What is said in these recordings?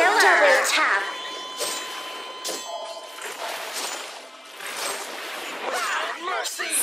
killer. Double tap.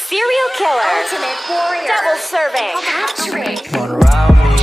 Serial killer. Ultimate warrior. Double serving. Hat trick. Wanna me,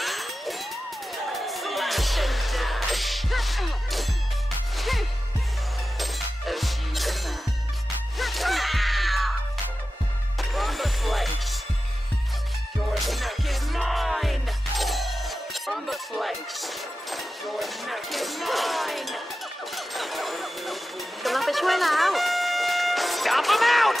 him out!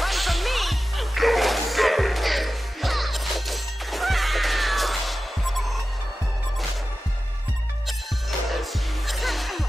Run from me! As you command.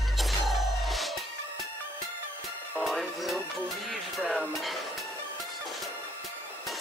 I will believe them.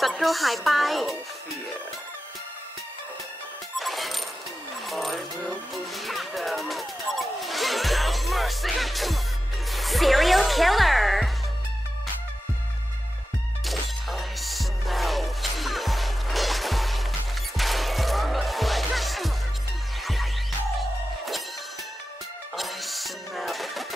ศัตรูหายไป Serial killer.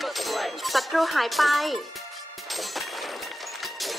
the flanks. ศัตรูหายไป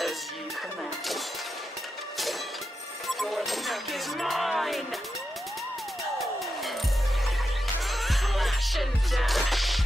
As you command. Your neck is mine. Slash and dash.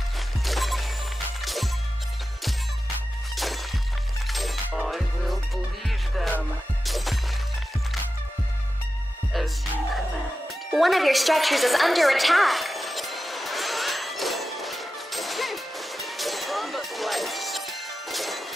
One of your structures is under attack.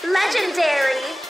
Legendary.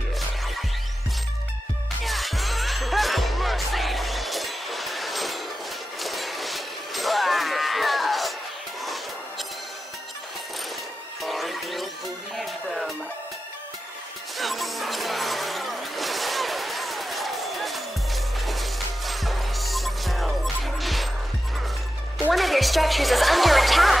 one of your structures is under attack.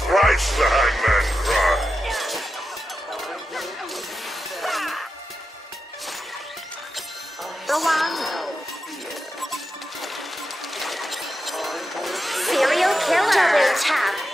Christ the hangman cry! Go on. Serial killer. Double tap.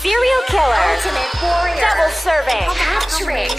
Serial killer. Ultimate warrior. Double serving. Hat trick.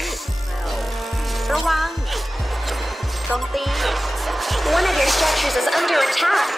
Wrong. Something. One of your structures is under attack.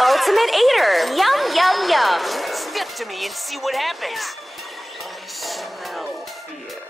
Ultimate eater. Yum, yum, yum. Step to me and see what happens. I smell fear.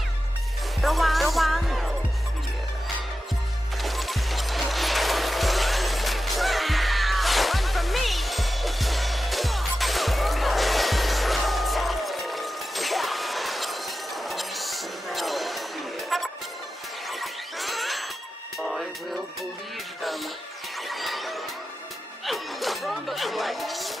From the flanks.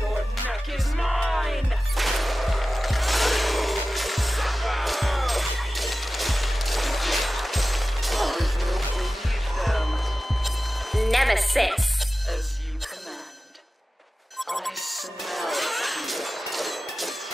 Your neck is mine! I will believe them. Nemesis. As you command. I smell fear.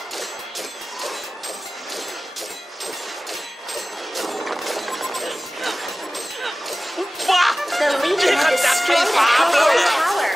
The Legion has destroyed a Hellborn tower.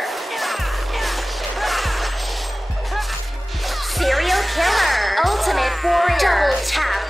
Serial killer. Ultimate warrior. Double tap.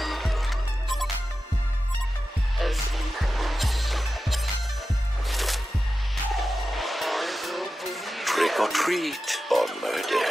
As you command. I will believe Trick or treat or murder.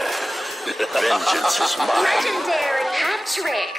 Vengeance is mine. Legendary hat trick.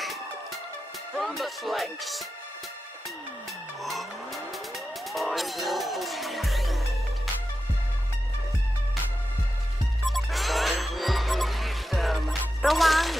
from the flanks. Them ร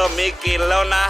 ริ่มมีกลิ่นแล้วนะ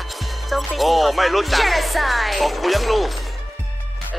โจมตีโอ้สิ่งก่อสร้างไม่รู้จัก Genocide. บอกกูยังลูก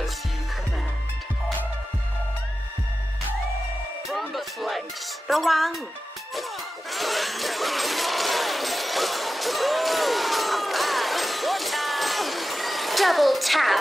As you command. From the flanks. ระวัง Double tap.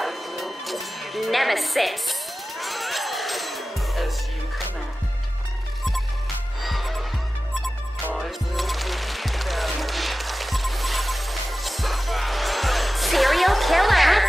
Nemesis.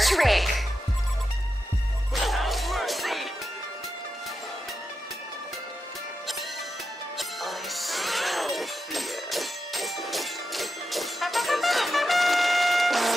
trick.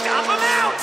Stop him out!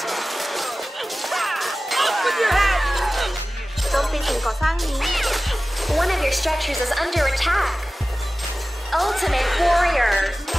Don't be One of your structures is under attack. Ultimate Warrior.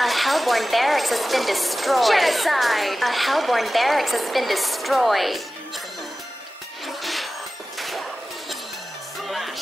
A Hellborn barracks has been destroyed. Genocide. A Hellborn barracks has been destroyed. I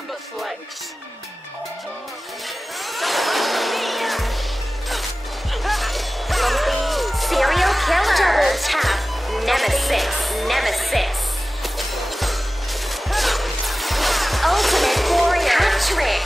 From the flanks. Serial killer. Double tap. Nemesis. Nemesis. Ultimate warrior. Hat trick.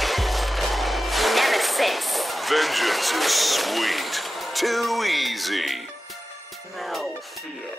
Nemesis. Vengeance is sweet. Too easy. Smell fear.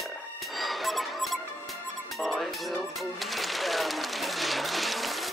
I will believe them.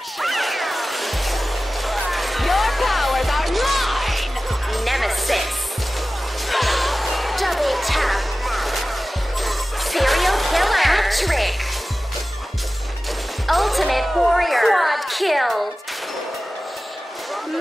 Your powers are mine! Nemesis. Double tap. Serial killer. Hat trick. Ultimate warrior. Quad kill.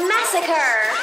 Massacre.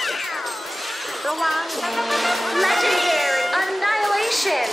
Legendary. Annihilation.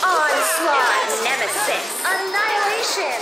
Onslaught. Nemesis. Annihilation.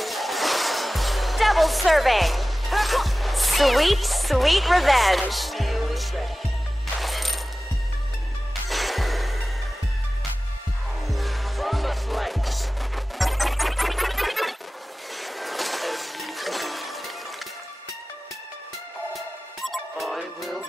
Double serving sweet, sweet revenge. I will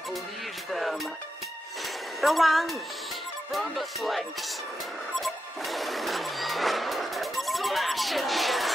them. From the flanks. Slash.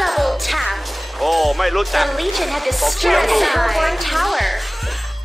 Double tap. โอ้ไม่รู้จัก The Legion have destroyed a Hellborn tower.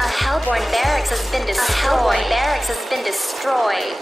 A Hellborn barracks has been destroyed. A Hellborn barracks has been destroyed.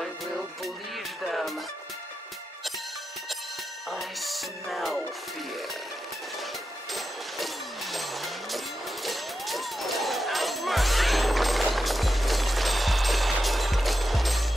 I will believe them. I smell fear.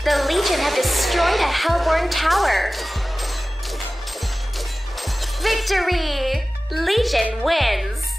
The Legion have destroyed a Hellborn tower. Victory! Legion wins!